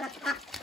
Ha ha ha!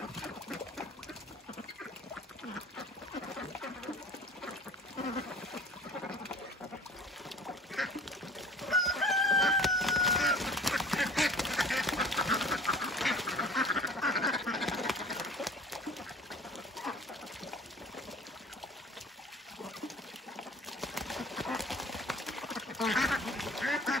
ハハハ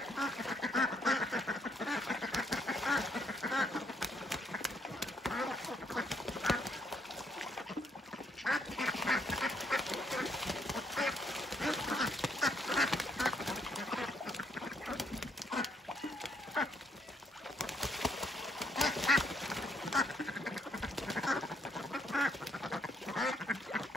ハ!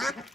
Ah!